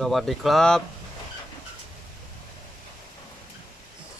สวัสดีครับ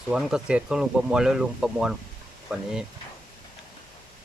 สวนเกษตรของลุงประมวลและลุงประมวลวันนี้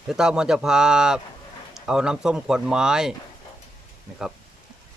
เดี๋ยวตามันจะพาเอาน้ำส้มขวดไม้นะครับ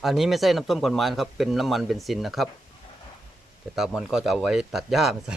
อันนี้ไม่ใช่น้ำส้มขวดไม้นะครับ เป็นน้ำมันเบนซินนะครับเดี๋ยวตามันก็จะเอาไว้ตัดหญ้าไม่ใช่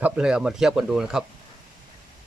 ครับเลยเอามาเทียบกันดูนะครับ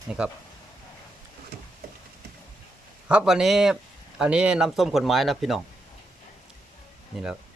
นี่ครับ ครับวันนี้อันนี้น้ำส้มขวดไม้นะพี่น้องนี่แหละ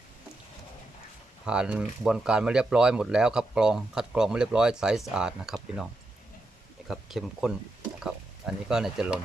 ผ่านกระบวนการมาเรียบร้อยหมดแล้วครับกรองคัดกรองมาเรียบร้อยใสสะอาดนะครับพี่น้องนี่ครับเข้มข้นนะครับ อันนี้ก็ในจะลน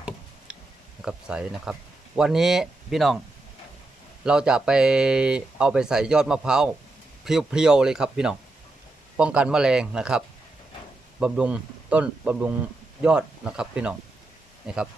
นะครับใสนะครับ วันนี้พี่น้อง เราจะไปเอาไปใส่ยอดมะพร้าวเพียวๆเลยครับพี่น้องป้องกันแมลงนะครับบำรุงต้นบำรุงยอดนะครับพี่น้องนี่ครับ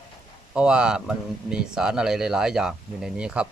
เพราะว่ามันมีสารอะไรหลาย ๆ อย่างอยู่ในนี้ครับ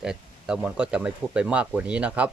แต่ตะมนก็จะไม่พูดไปมากกว่านี้นะครับ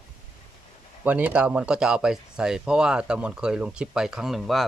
วันนี้ตามนก็จะเอาไปใส่ เพราะว่าตามนเคยลงคลิปไปครั้งหนึ่งว่า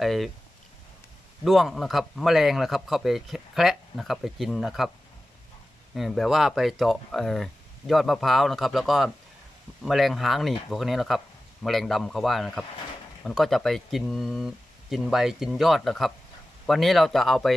ไอ้ด้วงนะครับแมลงนะครับ เข้าไปแคระนะครับ ไปกินนะครับเออแบบว่าไปเจาะยอดมะพร้าวนะครับ แล้วก็แมลงหางหนีบพวกนี้นะครับแมลงดำเขาว่านะครับ มันก็จะไปกินกินใบกินยอดนะครับ วันนี้เราจะเอาไป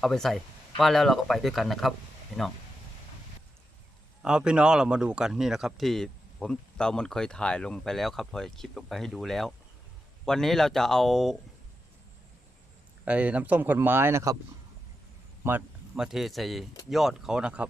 เอาไปใส่ว่าแล้วเราก็ไปด้วยกันนะครับพี่น้อง เอาพี่น้องเรามาดูกันนี่นะครับที่ ผมเตามันเคยถ่ายลงไปแล้วครับเคยคลิปลงไปให้ดูแล้ว วันนี้เราจะเอาไอ้น้ำส้มคนไม้นะครับ มามาเทใส่ยอดเขานะครับ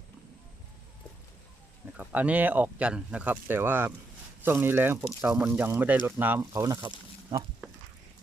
นะครับ อันนี้ออกจันนะครับ แต่ว่าช่วงนี้แรงผมเตามันยังไม่ได้ลดน้ำเขานะครับเนาะ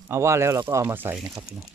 เอาว่าแล้วเราก็เอามาใส่นะครับพี่น้อง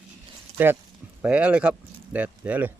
แดดแปะเลยครับแดดแปะเลย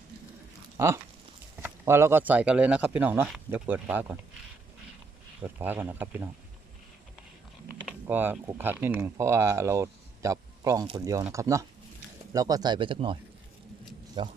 เอาว่าเราก็ใส่กันเลยนะครับพี่น้องเนาะเดี๋ยวเปิดฝาก่อน เปิดฝาก่อนนะครับพี่น้อง ก็ขุกขักนิดหนึ่งเพราะว่าเราจับกล้องคนเดียวนะครับเนาะเราก็ใส่ไปสักหน่อย เดี๋ยว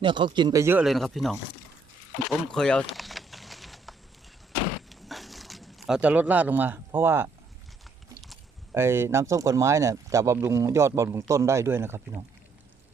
เนี่ยเขากินไปเยอะเลยนะครับพี่น้อง ผมเคยเอา เราจะลดลาดลงมา เพราะว่าไอ้น้ำส้มกวนไม้เนี่ยจะบำรุงยอดบำรุงต้นได้ด้วยนะครับ พี่น้อง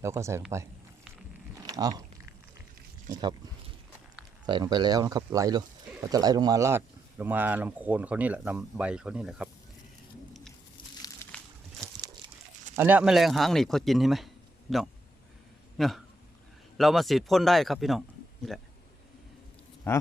เราก็ใส่ลงไป เอานี่ครับ ใส่ลงไปแล้วนะครับ ไหลลงเราจะไหลลงมาลาด ลงมาลำโคนเขานี่แหละลำใบเขานี่แหละครับ อันนี้แมลงหางหนีบเขากินใช่ไหมพี่น้องเนี่ยเรามาสีดพ่นได้ครับพี่น้องนี่แหละเอา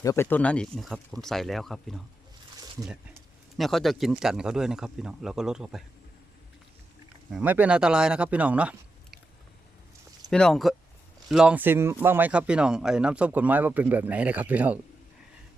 เดี๋ยวไปต้นนั้นอีกนะครับ ผมใส่แล้วครับพี่น้องนี่แหละ เนี่ยเขาจะกินจันทร์เขาด้วยนะครับ พี่น้องเราก็ลดเข้าไป ไม่เป็นอันตรายนะครับ พี่น้องเนาะพี่น้องลองซิมบ้างไหมครับพี่น้องไอ้น้ำส้มกลไม้ว่าเป็นแบบไหนนะครับพี่น้อง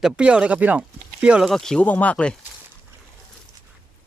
จะเปรี้ยวเลยครับพี่น้องเปรี้ยวแล้วก็ขิวมากๆเลย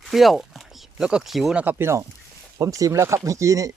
เปรี้ยวแล้วก็ขิวนะครับพี่น้องผมซิมแล้วครับเมื่อกี้นี้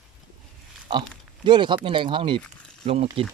เอาเยอะเลยครับมีแรงหางหนีบลงมากิน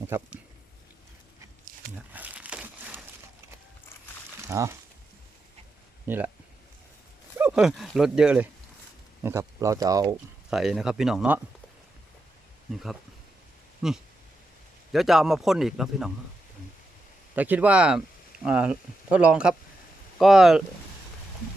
นะครับนี่แหละเอานี่แหละลดเยอะเลยนะครับ เราจะเอาใส่นะครับพี่น้องเนาะนี่ครับ นี่ เดี๋ยวจะเอามาพ่นอีกนะพี่น้อง แต่คิดว่าทดลองครับ ก็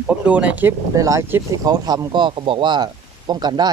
ผมดูในคลิปหลายๆคลิปที่เขาทำก็เขาบอกว่าป้องกันได้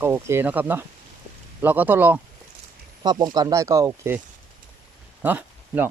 ก็โอเคนะครับเนาะเราก็ทดลอง ถ้าป้องกันได้ก็โอเคเนาะน้อง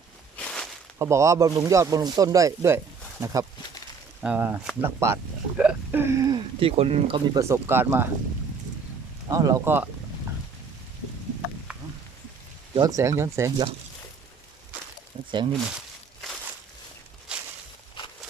เขาบอกว่าบำรุงยอดบำรุงต้นด้วยด้วยนะครับนักปราชญ์ที่คนเขามีประสบการณ์มาเอ้าเราก็ย้อนแสงย้อนแสงเดี๋ยว อนแสงนิดหนึง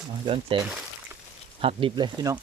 อ่าย้อนแสงหักดิบเลยพี่น้อง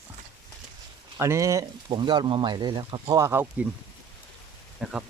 อันนี้ป่งยอดมาใหม่เลยแล้วครับ เพราะว่าเขากินนะครับ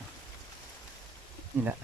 นี่แหละ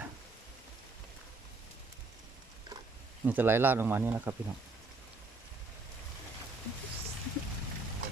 มันจะไหลลาดลงมานี่นะครับพี่น้อง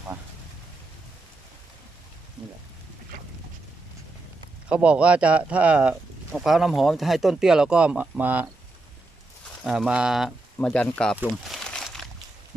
มานี่แหละเขาบอกว่าจะถ้ามะพร้าวน้ำหอมจะให้ต้นเตี้ยเราก็มามา มามายันกาบลง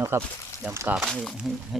นะครับยันกาบให้ให้ให้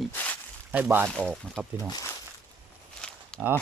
ให้บานออกนะครับพี่น้องเอา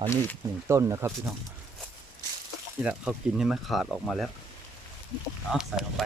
อันนี้หนึ่งต้นนะครับพี่น้องนี่แหละเขากินใช่ไหมขาดออกมาแล้วเอาใส่ลงไป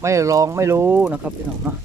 ไม่ลองไม่รู้นะครับพี่น้องเนาะ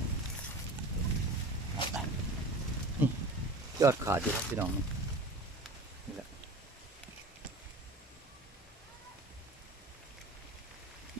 ยอดขาดอยู่พี่น้องนี่แหละ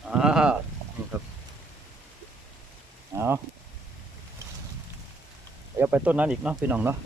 อ่าครับเอาเดี๋ยวไปต้นนั้นอีกเนาะพี่น้องเนาะ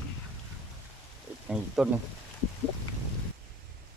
อีกต้นหนึ่ง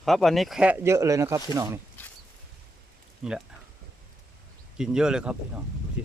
ครับอันนี้แคะเยอะเลยนะครับพี่น้องนี่นี่แหละกินเยอะเลยครับพี่น้องดูสิ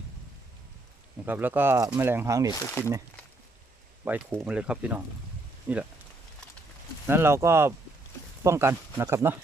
นะครับแล้วก็แมลงหางหนีบก็กินเนี่ยใบขู่มันเลยครับพี่น้อง นี่แหละนั้นเราก็ป้องกันนะครับเนาะ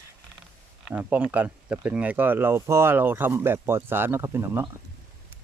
ป้องกันจะเป็นไงก็เราเพราะว่าเราทำแบบปลอดสารนะครับพี่น้องเนาะ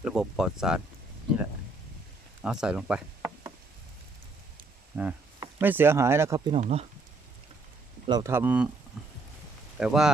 ระบบปลอดสารนี่แหละเอาใส่ลงไปไม่เสียหายนะครับพี่น้องเนาะเราทำแต่ว่า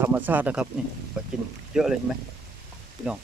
ธรรมชาตินะครับนี่ก็กินเยอะเลยไหมพี่น้อง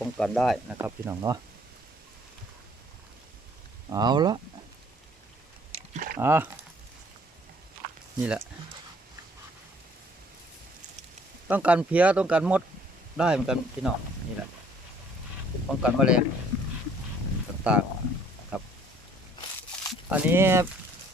ป้องกันได้นะครับพี่น้องเนาะ เอาละอะนี่แหละ ต้องการเพี้ยต้องการมดได้เหมือนกันพี่น้องนี่แหละป้องกันแมลงต่างๆครับ อันนี้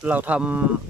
เราท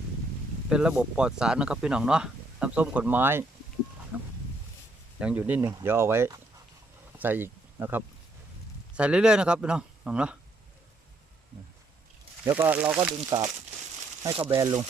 ำเป็นระบบปลอดสารนะครับพี่น้องเนาะน้ำส้มขนไม้ ยังอยู่นิดหนึ่งเดี๋ยวเอาไว้ใส่อีกนะครับ ใส่เรื่อยๆนะครับพี่น้องน้องเนาะ เดี๋ยวก็เราก็ดึงกาบให้เขาแบนลง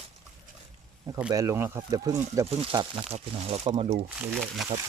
ให้เขาแบนลงนะครับเดี๋ยวเพิ่งเดี๋ยวเพิ่งตัดนะครับพี่น้องเราก็มาดูเรื่อยๆนะครับ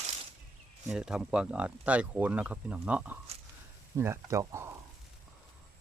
นี่ทำความสะอาดใต้โคนนะครับพี่น้องเนาะนี่แหละเจาะ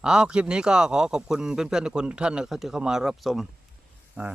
เอาคลิปนี้ก็ขอขอบคุณเพื่อนๆทุกคนทุกท่านนะครับที่เข้ามารับชมอ่า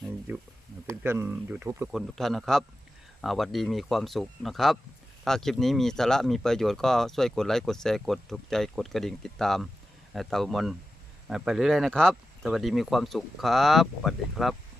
ในยูเพื่อนๆยูทูบทุกคนทุกท่านนะครับอ่าหวัดดีมีความสุขนะครับ ถ้าคลิปนี้มีสาระมีประโยชน์ก็ช่วยกดไลค์กดแชร์กดถูกใจกดกระดิ่งติดตามเอ่อเตามน ไปเรื่อยๆนะครับ สวัสดีมีความสุขครับสวัสดีครับ